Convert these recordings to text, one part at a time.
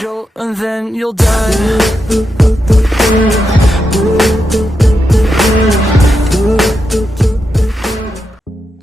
angel and then you'll die.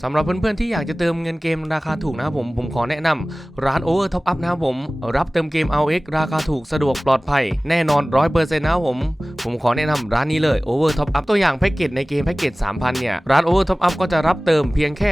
สำหรับเพื่อนๆที่อยากจะเติมเงินเกมราคาถูกนะครับผมผมขอแนะนำร้าน Over Top Up นะครับผม รับเติมเกม RX ราคาถูกสะดวกปลอดภัย แน่นอน 100%นะครับผม ผมขอแนะนำร้านนี้เลย Over Top Up ตัวอย่างแพ็กเกจในเกมแพ็กเกจ 3,000 เนี่ย ร้าน Over Top Up ก็จะรับเติมเพียงแค่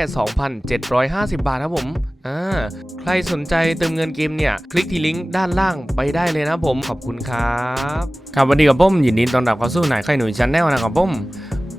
2,750 บาทนะครับผม อ่าใครสนใจเติมเงินเกมเนี่ย คลิกที่ลิงก์ด้านล่างไปได้เลยนะผมขอบคุณครับครับวันนี้กับผมยินดีต้อนรับเข้าสู่นายไข่หนุ่ยชาแนลนะครับผม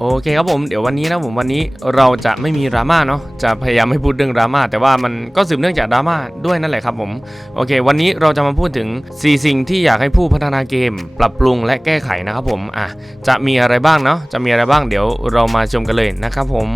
โอเคครับผมเดี๋ยววันนี้นะผมวันนี้เราจะไม่มีดราม่าเนาะจะพยายามไม่พูดเรื่องดราม่าแต่ว่ามันก็สืบเนื่องจากดราม่าด้วยนั่นแหละครับผมโอเค วันนี้เราจะมาพูดถึง 4 สิ่งที่อยากให้ผู้พัฒนาเกม ปรับปรุงและแก้ไขนะครับผมอะจะมีอะไรบ้างเนาะจะมีอะไรบ้างเดี๋ยวเรามาชมกันเลยนะครับผม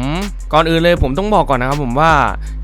ก่อนอื่นเลยผมต้องบอกก่อนนะครับผมว่า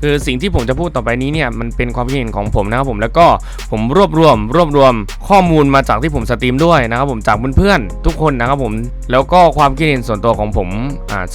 คือสิ่งที่ผมจะพูดต่อไปนี้เนี่ยมันเป็นความคิดเห็นของผมนะครับผมแล้วก็ผมรวบรวม รวบรวมข้อมูลมาจากที่ผมสตรีมด้วยนะครับผมจากเพื่อนๆทุกคนนะครับผมแล้วก็ความคิดเห็นส่วนตัวของผม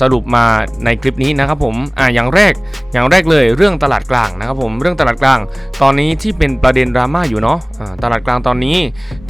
สรุปมาในคลิปนี้นะครับผมอ่าอย่างแรกอย่างแรกเลยเรื่องตลาดกลางนะครับผมเรื่องตลาดกลาง ตอนนี้ที่เป็นประเด็นดราม่าอยู่เนาะอ่าตลาดกลางตอนนี้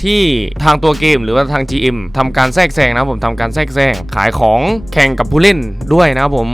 ที่ทางตัวเกมหรือว่าทาง GM ทำการแทรกแซงนะครับผมทำการแทรกแซงขายของแข่งกับผู้เล่นด้วยนะครับผม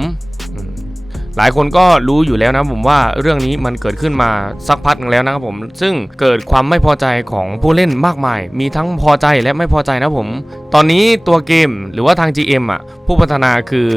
หลายคนก็รู้อยู่แล้วนะผมว่าเรื่องนี้มันเกิดขึ้นมาสักพักนึงแล้วนะครับผม ซึ่งเกิดความไม่พอใจของผู้เล่นมากมาย มีทั้งพอใจและไม่พอใจนะผม ตอนนี้ตัวเกมหรือว่าทาง GM อะผู้พัฒนาคือ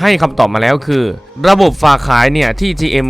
ให้คำตอบมาแล้วคือ ระบบฝากขายเนี่ยที่ GM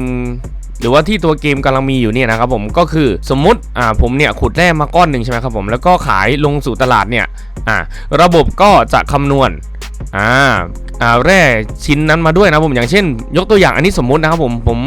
หรือว่าที่ตัวเกมกำลังมีอยู่เนี่ยนะครับผมก็คือสมมติอ่าผมเนี่ยขุดแร่มาก้อนหนึ่งใช่ไหมครับผมแล้วก็ขายลงสู่ตลาดเนี่ยอ่าระบบก็จะคำนวณ อ่าอ่าแร่ชิ้นนั้นมาด้วยนะผมอย่างเช่น ยกตัวอย่างอันนี้สมมุตินะครับผมผม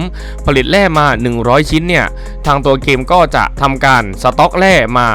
ผลิตแร่มา 100 ชิ้นเนี่ยทางตัวเกมก็จะทำการสต็อกแร่มา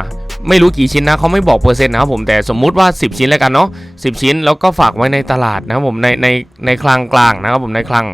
ไม่รู้กี่ชิ้นนะเขาไม่บอกเปอร์เซ็นต์นะครับผมแต่สมมุติว่า 10 ชิ้นแล้วกันเนาะ10 ชิ้นแล้วก็ฝากไว้ในตลาดนะครับผมในในในคลังกลางนะครับผมในคลัง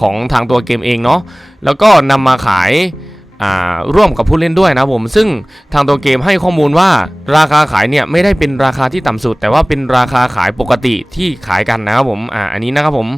ของทางตัวเกมเองเนาะแล้วก็นำมาขาย ร่วมกับผู้เล่นด้วยนะผมซึ่งทางตัวเกมให้ข้อมูลว่าราคาขายเนี่ยไม่ได้เป็นราคาที่ต่ำสุด แต่ว่าเป็นราคาขายปกติที่ขายกันนะครับผมอ่าอันนี้นะครับผม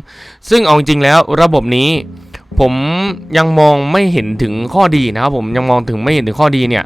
ซึ่งเอาจริงแล้วระบบนี้ ผมยังมองไม่เห็นถึงข้อดีนะครับผมยังมองถึงไม่เห็นถึงข้อดีเนี่ย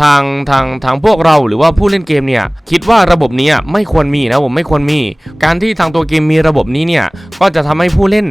ทางทางทางพวกเราหรือว่าผู้เล่นเกมเนี่ยคิดว่าระบบนี้ไม่ควรมีนะผมไม่ควรมี การที่ทางตัวเกมมีระบบนี้เนี่ยก็จะทำให้ผู้เล่น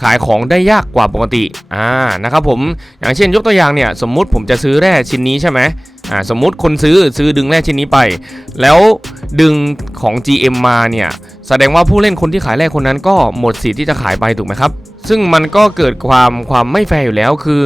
ขายของได้ยากกว่าปกติอ่านะครับผมอย่างเช่นยกตัวอย่างเนี่ยสมมุติผมจะซื้อแร่ชิ้นนี้ใช่ไหมอ่าสมมุติคนซื้อซื้อดึงแร่ชิ้นนี้ไป แล้วดึงของ GM มาเนี่ยแสดงว่าผู้เล่นคนที่ขายแร่คนนั้นก็หมดสิทธิ์ที่จะขายไปถูกไหมครับซึ่งมันก็เกิดความความไม่แฟร์อยู่แล้วคือ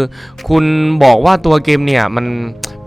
คุณบอกว่าตัวเกมเนี่ยมัน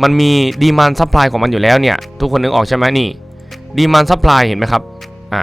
มันมีดีมานซัพพลายของมันอยู่แล้วเนี่ยทุกคนนึกออกใช่ไหมนี่ดีมานซัพพลายเห็นไหมครับอ่า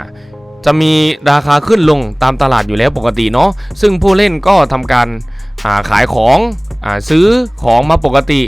จะมีราคาขึ้นลงตามตลาดอยู่แล้วปกติเนาะซึ่งผู้เล่นก็ทำการาขายของอซื้อของมาปกติ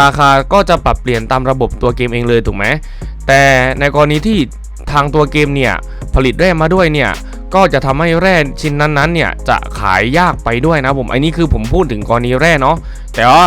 ราคาก็จะปรับเปลี่ยนตามระบบตัวเกมเองเลยถูกไหมแต่ในกรณีที่ทางตัวเกมเนี่ยผลิตแร่มาด้วยเนี่ยก็จะทำให้แร่ชิ้นนั้นๆเนี่ยจะขายยากไปด้วยนะผมอันนี้คือผมพูดถึงกรณีแร่เนาะแต่ว่า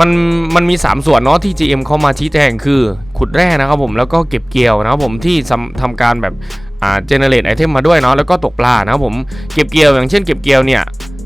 มันมันมี 3 ส่วนเนาะที่ GM เข้ามาชี้แจงคือขุดแร่นะครับผมแล้วก็เก็บเกี่ยวนะครับผมที่ทำทำการแบบ อ่าเจเนเรตไอเทมมาด้วยเนาะแล้วก็ตกปลานะครับผมเก็บเกี่ยวอย่างเช่นเก็บเกี่ยวเนี่ย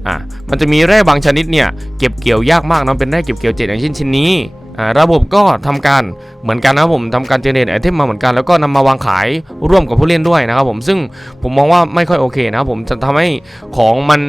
อ่ามันจะมีแร่บางชนิดเนี่ยเก็บเกี่ยวยากมากเนาะเป็นแร่เก็บเกี่ยวเจ็ดอย่างเช่นชิ้นนี้อ่าระบบก็ทำการเหมือนกันนะผมทำการเจเนเรตไอเทมมาเหมือนกันแล้วก็นำมาวางขายร่วมกับผู้เล่นด้วยนะครับผมซึ่งผมมองว่าไม่ค่อยโอเคนะครับผมจะทำให้ของมัน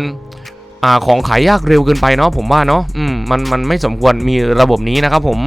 อ่าของขายยากเร็วเกินไปเนาะผมว่าเนาะอืมมันมันไม่สมควรมีระบบนี้นะครับผม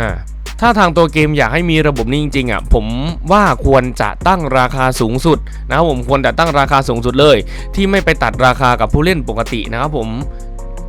อ่า ถ้าทางตัวเกมอยากให้มีระบบนี้จริงๆอะผมว่าควรจะตั้งราคาสูงสุดนะครับผมควรจะตั้งราคาสูงสุดเลย ที่ไม่ไปตัดราคากับผู้เล่นปกตินะครับผม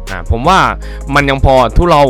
อ่าผมว่ามันยังพอทุเรา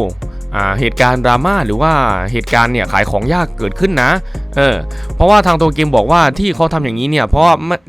อ่าเหตุการณ์ดราม่าหรือว่าเหตุการณ์เนี่ยขายของยากเกิดขึ้นนะ เออ เพราะว่าทางตัวเกมบอกว่าที่เขาทำอย่างนี้เนี่ย เพราะ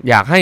อยากให้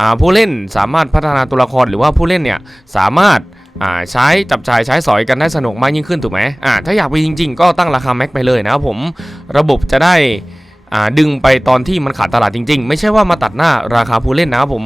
อ่าผู้เล่นสามารถพัฒนาตัวละครหรือว่าผู้เล่นเนี่ยสามารถ ใช้จับจ่ายใช้สอยกันได้สนุกมากยิ่งขึ้นถูกไหมอ่าถ้าอยากไปจริง ๆ ก็ตั้งราคาแม็กไปเลยนะครับผมระบบจะได้ดึงไปตอนที่มันขาดตลาดจริง ๆ ไม่ใช่ว่ามาตัดหน้าราคาผู้เล่นนะครับผม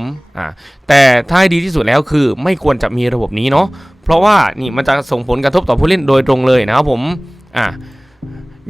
แต่ถ้าให้ดีที่สุดแล้วคือไม่ควรจะมีระบบนี้เนาะเพราะว่านี่มันจะส่งผลกระทบต่อผู้เล่นโดยตรงเลยนะครับผม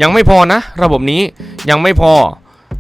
ยังไม่พอนะ ระบบนี้ยังไม่พอ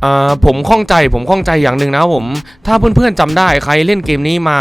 เอ่อผมข้องใจผมข้องใจอย่างหนึ่งนะครับผม ถ้าเพื่อนๆจำได้ใครเล่นเกมนี้มา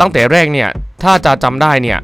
ตั้งแต่แรกเนี่ยถ้าจะจำได้เนี่ย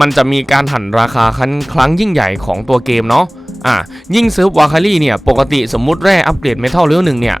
มันจะมีการหันราคาครั้งครั้งยิ่งใหญ่ของตัวเกมเนาะอะยิ่งเซิร์ฟวาคารี่เนี่ยปกติสมมุติแร่อัปเกรดเมทัลเลเวลหนึ่งเนี่ย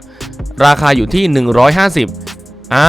ราคาอยู่ที่ 150อ่า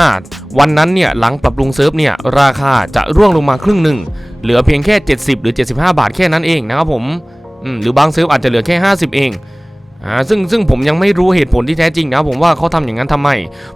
วันนั้นเนี่ยหลังปรับปรุงเซิร์ฟเนี่ยราคาจะร่วงลงมาครึ่งหนึ่งเหลือเพียงแค่ 70 หรือ 75 บาทแค่นั้นเองนะครับผมอืมหรือบางเซิร์ฟอาจจะเหลือแค่ 50 เอง อ่าซึ่งซึ่งผมยังไม่รู้เหตุผลที่แท้จริงนะผมว่าเขาทำอย่างนั้นทำไม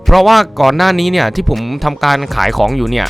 เพราะว่าก่อนหน้านี้เนี่ยที่ผมทำการขายของอยู่เนี่ย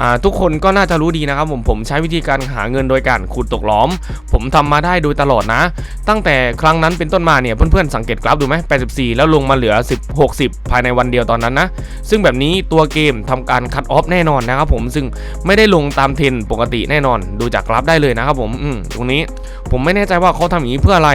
อ่าทุกคนก็น่าจะรู้ดีนะครับผมผมใช้วิธีการหาเงินโดยการขุดตกล้อม ผมทำมาได้โดยตลอดนะ ตั้งแต่ครั้งนั้นเป็นต้นมาเนี่ยเพื่อนๆสังเกตกราฟดูไหม84 แล้วลงมาเหลือ 10 60 ภายในวันเดียวตอนนั้นนะ ซึ่งแบบนี้ตัวเกมทำการคัดออฟแน่นอนนะครับผมซึ่งไม่ได้ลงตามเทรนปกติแน่นอน ดูจากกราฟได้เลยนะครับผมอืมตรงนี้ผมไม่แน่ใจว่าเขาทำอย่างนี้เพื่ออะไร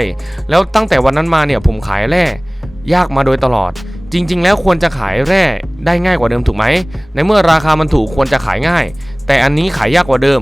แล้วตั้งแต่วันนั้นมาเนี่ยผมขายแร่ยากมาโดยตลอด จริง ๆ แล้วควรจะขายแร่ได้ง่ายกว่าเดิมถูกไหม ในเมื่อราคามันถูกควรจะขายง่าย แต่อันนี้ขายยากกว่าเดิม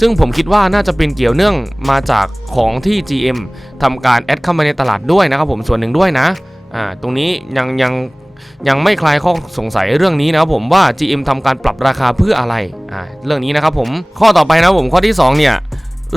ซึ่งผมคิดว่าน่าจะเป็นเกี่ยวเนื่องมาจากของที่ GM ทำการแอดเข้ามาในตลาดด้วยนะครับผมส่วนหนึ่งด้วยนะอ่าตรงนี้ยังยังยังไม่คลายข้อสงสัยเรื่องนี้นะครับผมว่า GM ทำการปรับราคาเพื่ออะไรอ่าเรื่องนี้นะครับผมข้อต่อไปนะผมข้อที่สองเนี่ย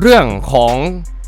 เรื่องของ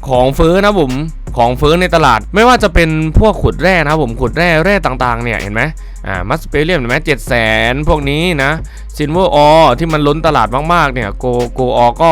ของเฟ้อนะผม ของเฟ้อในตลาด ไม่ว่าจะเป็นพวกขุดแร่นะครับผมขุดแร่แร่ต่างๆเนี่ยเห็นไหมอ่ามัสเปเรียมเห็นไหมเจ็ดแสนพวกนี้นะซินเวอร์ออที่มันล้นตลาดมากๆเนี่ยโกโกออก็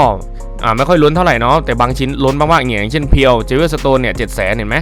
อ่าไม่ค่อยล้นเท่าไหร่เนาะแต่บางชิ้นล้นมากๆเนี่ยอย่างเช่นเพียวเจเวลสโตนเนี่ยเจ็ดแสนเห็นไหม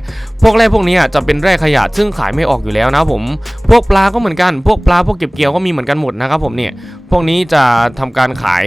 พวกแร่พวกนี้อะจะเป็นแร่ขยะซึ่งขายไม่ออกอยู่แล้วนะผมพวกปลาก็เหมือนกันพวกปลาพวกเก็บเกี่ยวก็มีเหมือนกันหมดนะครับผมเนี่ยพวกนี้จะทำการขาย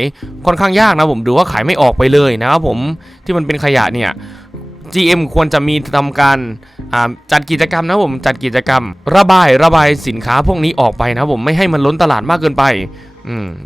ค่อนข้างยากนะผมหรือว่าขายไม่ออกไปเลยนะครับผมที่มันเป็นขยะเนี่ย GM ควรจะมีทำการจัดกิจกรรมนะผมจัดกิจกรรม ระบายระบายสินค้าพวกนี้ออกไปนะผมไม่ให้มันล้นตลาดมากเกินไป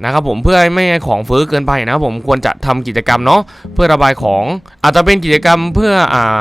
นะครับผมเพื่อไม่ให้ของเฟ้อเกินไปนะผมควรจะทำกิจกรรมเนาะเพื่อระบายของอาจจะเป็นกิจกรรมเพื่ออ่า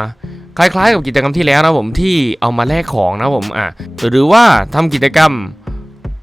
คล้ายๆกับกิจกรรมที่แล้วนะผมที่เอามาแลกของนะผมอะหรือว่าทำกิจกรรม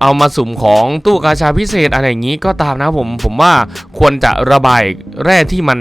เอามาสุ่มของตู้กาชาพิเศษอะไรอย่างนี้ก็ตามนะผมผมว่าควรจะระบายแร่ที่มัน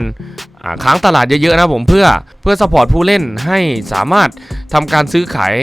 ค้างตลาดเยอะๆนะผมเพื่อเพื่อสปอร์ตผู้เล่นให้สามารถทำการซื้อขาย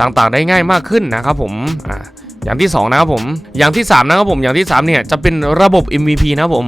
ต่างๆ ได้ง่ายมากขึ้นนะครับผมอ่าอย่างที่สองนะครับผม อย่างที่สามนะครับผม อย่างที่สามเนี่ย จะเป็นระบบ MVP นะครับผม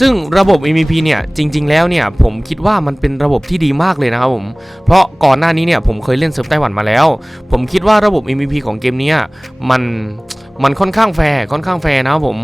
ซึ่งระบบ MVP เนี่ย จริง ๆ แล้วเนี่ย ผมคิดว่ามันเป็นระบบที่ดีมากเลยนะครับผม เพราะก่อนหน้านี้เนี่ย ผมเคยเล่นเซิร์ฟไต้หวันมาแล้ว ผมคิดว่าระบบ MVP ของเกมนี้มัน มันค่อนข้างแฟร์ ค่อนข้างแฟร์นะครับผม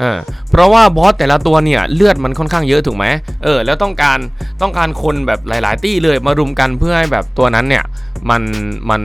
เออเพราะว่าบอสแต่ละตัวเนี่ยเลือดมันค่อนข้างเยอะถูกไหมเออแล้วต้องการต้องการคนแบบหลาย ๆ ตี้เลยมารุมกันเพื่อให้แบบตัวนั้นเนี่ยมันมัน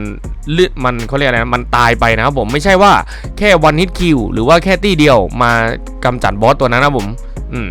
เลือดมันเขาเรียกอะไรนะมันตายไปนะครับผมไม่ใช่ว่าแค่วันนิดคิวหรือว่าแค่ตี้เดียวมากำจัดบอสตัวนั้นนะผมอืม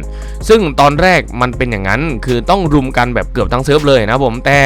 ซึ่งตอนแรกมันเป็นอย่างนั้นคือต้องรุมกันแบบเกือบทั้งเซิร์ฟเลยนะผมแต่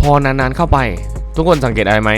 พอนานๆเข้าไป ทุกคนสังเกตอะไรไหม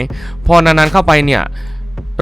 พอนานๆเข้าไปเนี่ย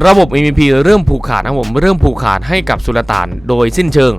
ระบบ MVP เริ่มผูกขาดนะผมเริ่มผูกขาดให้กับสุลต่านโดยสิ้นเชิง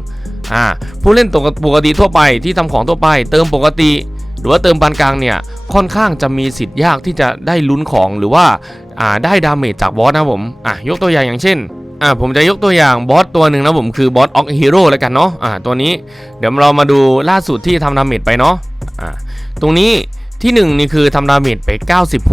อ่าผู้เล่นตปกติทั่วไปที่ทำของทั่วไป เติมปกติ หรือว่าเติมปานกลางเนี่ยค่อนข้างจะมีสิทธิ์ยากที่จะได้ลุ้นของหรือว่าอ่าได้ดาเมจจากบอสนะผมอะยกตัวอย่างอย่างเช่นอ่าผมจะยกตัวอย่างบอสตัวหนึ่งนะผมคือบอสออกฮีโร่แล้วกันเนาะอ่าตัวนี้เดี๋ยวเรามาดูล่าสุดที่ทำดาเมจไปเนาะอ่าตรงนี้ ที่1นี่คือทำดาเมจไป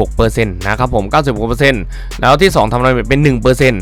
96%นะครับผม 96%แล้วที่ 2ทำดาเมจเป็น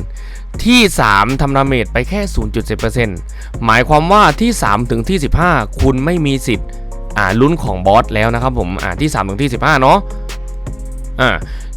1%ที่ 3ทำดาเมจไปแค่ 0.7%หมายความว่าที่ 3 ถึงที่ 15 คุณไม่มีสิทธิ์อ่าลุ้นของบอสแล้วนะครับผมอ่าที่ 3 ถึงที่ 15 เนาะอ่า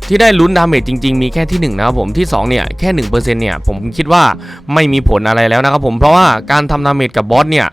ที่ได้ลุ้นดาเมจจริง ๆ มีแค่ที่ 1 นะครับผมที่ 2 เนี่ย แค่ 1%เนี่ย ผมคิดว่าไม่มีผลอะไรแล้วนะครับผมเพราะว่าการทำดาเมจกับบอสเนี่ย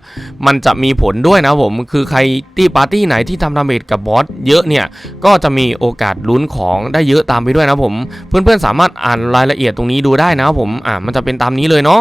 มันจะมีผลด้วยนะผมคือใครที่ปาร์ตี้ไหนที่ทำดาเมจกับบอสเยอะเนี่ย ก็จะมีโอกาสลุ้นของได้เยอะตามไปด้วยนะผม เพื่อนๆสามารถอ่านรายละเอียดตรงนี้ดูได้นะครับผมอ่ามันจะเป็นตามนี้เลยเนาะ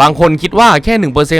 บางคนคิดว่าแค่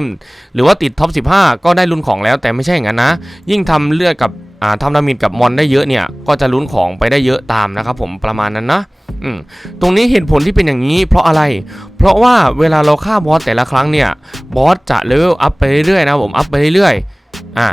1%หรือว่าติดท็อป 15 ก็ได้ลุ้นของแล้วแต่ไม่ใช่อย่างนั้นนะ ยิ่งทำเลือดกับ ทำดาเมจกับมอนได้เยอะเนี่ย ก็จะลุ้นของไปได้เยอะตามนะครับผมประมาณนั้นนะอืมตรงนี้เหตุผลที่เป็นอย่างนี้เพราะอะไร เพราะว่าเวลาเราฆ่าบอสแต่ละครั้งเนี่ย บอสจะเลเวลอัพไปเรื่อยๆนะผม อัพไปเรื่อยๆ อ่า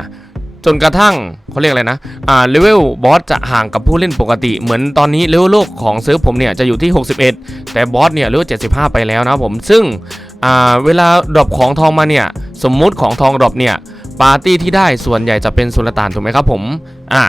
จนกระทั่งเขาเรียกอะไรนะ อ่า เลเวลบอสจะห่างกับผู้เล่นปกติ เหมือนตอนนี้เลเวลโลกของเซิร์ฟผมเนี่ยจะอยู่ที่ 61 แต่บอสเนี่ยเลเวล75 ไปแล้วนะผม ซึ่ง อ่า เวลาดรอปของทองมาเนี่ย สมมุติของทองดรอปเนี่ย ปาร์ตี้ที่ได้ส่วนใหญ่จะเป็นสุลต่านถูกไหมครับผมอ่า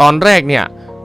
ตอนแรกเนี่ย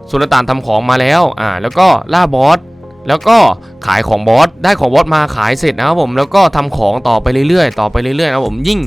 สุลต่านทำของมาแล้วอ่าแล้วก็ล่าบอสแล้วก็ขายของบอสได้ของบอสมาขายเสร็จนะครับผมแล้วก็ทำของต่อไปเรื่อยๆ ต่อไปเรื่อยๆนะผมยิ่ง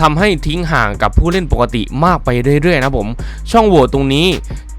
ทำให้ทิ้งห่างกับผู้เล่นปกติมากไปเรื่อยๆนะผมช่องโหว่ตรงนี้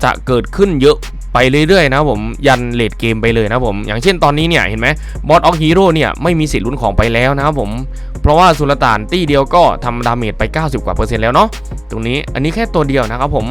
จะเกิดขึ้นเยอะ ไปเรื่อยๆนะผมยันเลดเกมไปเลยนะผม อย่างเช่นตอนนี้เนี่ยเห็นไหมบอสออกฮีโร่เนี่ยไม่มีสิทธิ์ลุ้นของไปแล้วนะครับผม เพราะว่าสุลต่านตี้เดียวก็ทำดาเมจไป 90 กว่าเปอร์เซ็นต์แล้วเนาะตรงนี้อันนี้แค่ตัวเดียวนะครับผม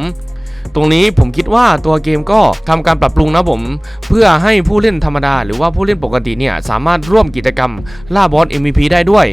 ตรงนี้ผมคิดว่าตัวเกมก็ทำการปรับปรุงนะผม เพื่อให้ผู้เล่นธรรมดา หรือว่าผู้เล่นปกติเนี่ยสามารถร่วมกิจกรรมล่าบอส MVP ได้ด้วย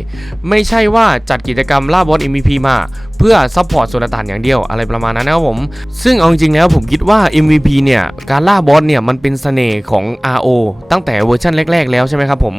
ไม่ใช่ว่าจัดกิจกรรมล่าบอส MVP มา เพื่อซัพพอร์ตสุลต่านอย่างเดียวอะไรประมาณนั้นนะครับผม ซึ่งเอาจริงๆแล้วผมคิดว่า MVP เนี่ยการล่าบอสเนี่ยมันเป็นเสน่ห์ของ RO ตั้งแต่เวอร์ชันแรก ๆ แล้วใช่ไหมครับผม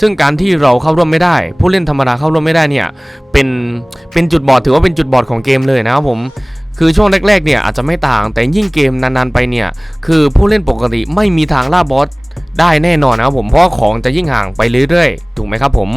ซึ่งการที่เราเข้าร่วมไม่ได้ ผู้เล่นธรรมดาเข้าร่วมไม่ได้เนี่ยเป็นเป็นจุดบอดถือว่าเป็นจุดบอดของเกมเลยนะครับผม คือช่วงแรกๆเนี่ยอาจจะไม่ต่าง แต่ยิ่งเกมนานๆไปเนี่ยคือผู้เล่นปกติไม่มีทางล่าบอสได้แน่นอนนะครับผมเพราะของจะยิ่งห่างไปเรื่อยๆ ถูกไหมครับผม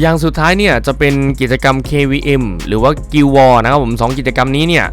อย่างสุดท้ายเนี่ยจะเป็นกิจกรรม KVM หรือว่า Guild War นะครับผมสองกิจกรรมนี้เนี่ย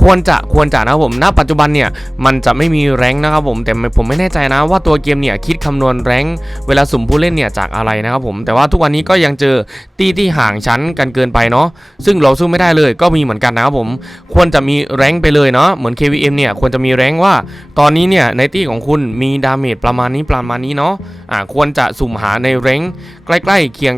ควรจะควรจะนะครับผมณปัจจุบันเนี่ยมันจะไม่มีแรงนะครับผมแต่ผมไม่แน่ใจนะว่าตัวเกมเนี่ยคิดคำนวณแรงเวลาสุ่มผู้เล่นเนี่ยจากอะไรนะครับผมแต่ว่าทุกวันนี้ก็ยังเจอตีที่ห่างชั้นกันเกินไปเนาะซึ่งเราสู้ไม่ได้เลยก็มีเหมือนกันนะครับผมควรจะมีแรงไปเลยเนาะเหมือน KVM เนี่ยควรจะมีแรงว่า ตอนนี้เนี่ยในตี้ของคุณมีดาเมจประมาณนี้ประมาณนี้เนาะอ่าควรจะสุ่มหาในแรงใกล้ ๆ เคียง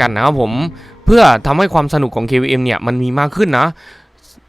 กันนะครับผมเพื่อทำให้ความสนุกของ KVM เนี่ยมันมีมากขึ้นนะ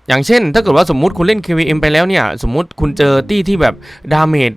อย่างเช่น ถ้าเกิดว่าสมมุติคุณเล่น KVM ไปแล้วเนี่ย สมมุติคุณเจอตี้ที่แบบดาเมจ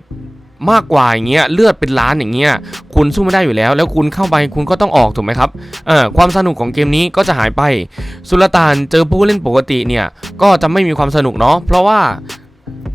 มากกว่าอย่างเงี้ยเลือดเป็นล้านอย่างเงี้ยคุณสู้ไม่ได้อยู่แล้ว แล้วคุณเข้าไปคุณก็ต้องออกถูกไหมครับเออความสนุกของเกมนี้ก็จะหายไป สุลต่านเจอผู้เล่นปกติเนี่ยก็จะไม่มีความสนุกเนาะเพราะว่า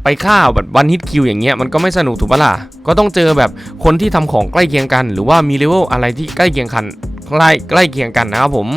ไปฆ่าแบบวันฮิตคิวอย่างเงี้ยมันก็ไม่สนุกถูกปะล่ะก็ต้องเจอแบบคนที่ทำของใกล้เคียงกัน หรือว่ามีเลเวลอะไรที่ใกล้เคียงกันใกล้ใกล้เคียงกันนะครับผม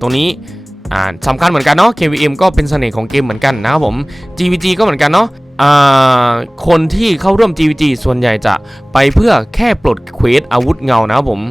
ตรงนี้ อ่าสำคัญเหมือนกันเนาะ KVM ก็เป็นเสน่ห์ของเกมเหมือนกันนะครับผม GVG ก็เหมือนกันเนาะคนที่เข้าร่วม GVG ส่วนใหญ่จะไปเพื่อแค่ปลดเควสอาวุธเงานะครับผม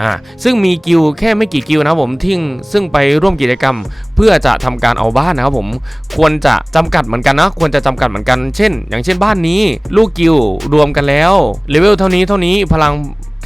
อ่าซึ่งมีกิลแค่ไม่กี่กิลนะครับผมที่ซึ่งไปร่วมกิจกรรม เพื่อจะทำการเอาบ้านนะครับผมควรจะจำกัดเหมือนกันนะควรจะจำกัดเหมือนกันเช่น อย่างเช่นบ้านนี้ ลูกกิลรวมกันแล้วเลเวลเท่านี้เท่านี้พลัง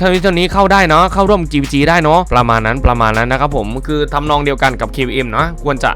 เท่านี้เท่านี้เข้าได้เนาะเข้าร่วม GVG ได้เนาะประมาณนั้นประมาณนั้นนะครับผมคือทำนองเดียวกันกับ KVM เนาะควรจะ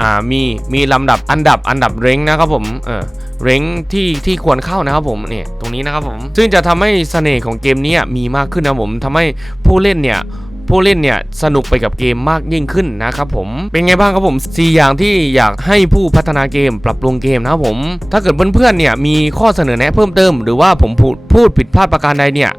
อ่ามีมีลำดับอันดับอันดับเร้งนะครับผมเออเร้งที่ที่ควรเข้านะครับผมเนี่ยตรงนี้นะครับผมซึ่งจะทำให้เสน่ห์ของเกมนี้มีมากขึ้นนะผมทำให้ผู้เล่นเนี่ยผู้เล่นเนี่ยสนุกไปกับเกมมากยิ่งขึ้นนะครับผมเป็นไงบ้างครับผม 4 อย่างที่อยากให้ผู้พัฒนาเกมปรับปรุงเกมนะครับผม ถ้าเกิดเพื่อนๆเนี่ยมีข้อเสนอแนะเพิ่มเติม หรือว่าผมพูดพูดผิดพลาดประการใดเนี่ย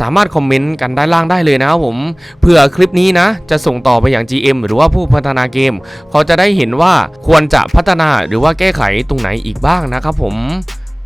สามารถคอมเมนต์กันด้านล่างได้เลยนะครับผมเผื่อคลิปนี้นะ จะส่งต่อไปอย่าง GM หรือว่าผู้พัฒนาเกม เขาจะได้เห็นว่าควรจะพัฒนาหรือว่าแก้ไขตรงไหนอีกบ้างนะครับผม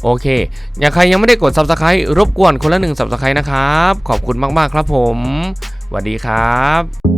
โอเค อย่างใครยังไม่ได้กด Subscribe รบกวนคนละหนึ่ง Subscribe นะครับ ขอบคุณมาก ๆ ครับผมสวัสดีครับ